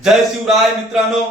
जय शिवराय मित्रांनो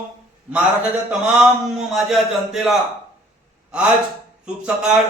महाराष्ट्राच्या तमाम माझ्या जनतेला आज शुभ सकाळ.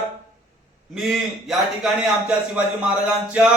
मी या ठिकाणी आमच्या शिवाजी महाराजांच्या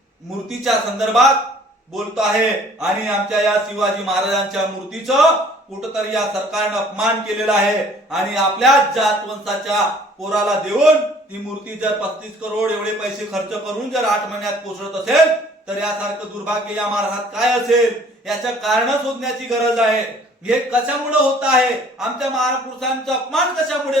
मूर्तीच्या संदर्भात बोलतो आहे आणि आमच्या या शिवाजी महाराजांच्या मूर्तीचं कुठंतरी या सरकारनं अपमान केलेला आहे आणि आपल्या जात वंशाच्या पोराला देऊन ती मूर्ती जर पस्तीस करोड एवढे पैसे खर्च करून जर आठ महिन्यात कोसळत असेल तर यासारखं दुर्भाग्य या महाराष्ट्रात काय असेल? याचं कारण शोधण्याची गरज आहे. हे कशामुळे होत आहे? आमच्या महापुरुषांचा अपमान कशामुळे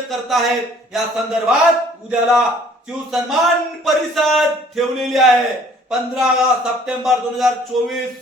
करत आहेत या संदर्भात उद्याला शिवसन्मान परिषद ठेवलेली आहे. पंधरा सप्टेंबर दोन हजार चोवीस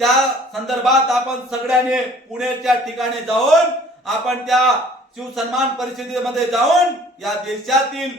त्या संदर्भात आपण सगळ्यांनी पुण्याच्या ठिकाणी जाऊन आपण त्या शिवसन्मान परिषदेमध्ये जाऊन या देशातील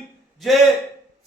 जे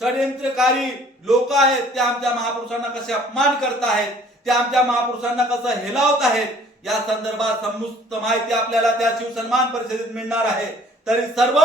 षडयंत्रकारी लोक आहेत ते आमच्या महापुरुषांना कसे अपमान करत आहेत ते आमच्या महापुरुषांना कसं हेलावत आहेत या संदर्भात समस्त माहिती आपल्याला त्या शिवसन्मान परिषदेत मिळणार आहे. तरी सर्व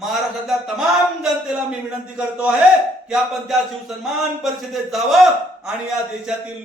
महाराष्ट्रातल्या तमाम जनतेला मी विनंती करतो आहे की आपण त्या शिवसन्मान परिषदेत जावं आणि या देशातील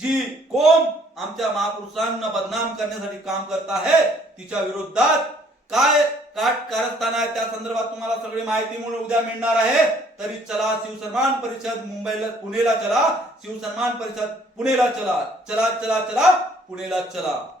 जी कोम आमच्या महापुरुषांना बदनाम करण्यासाठी काम करत आहे तिच्या विरोधात काय काट कारस्थान आहे त्या संदर्भात तुम्हाला सगळी माहिती म्हणून उद्या मिळणार आहे. तरी चला शिवसन्मान परिषद मुंबईला पुणेला चला. शिवसन्मान परिषद पुणेला चला. चला चला चला. पुणेला चला.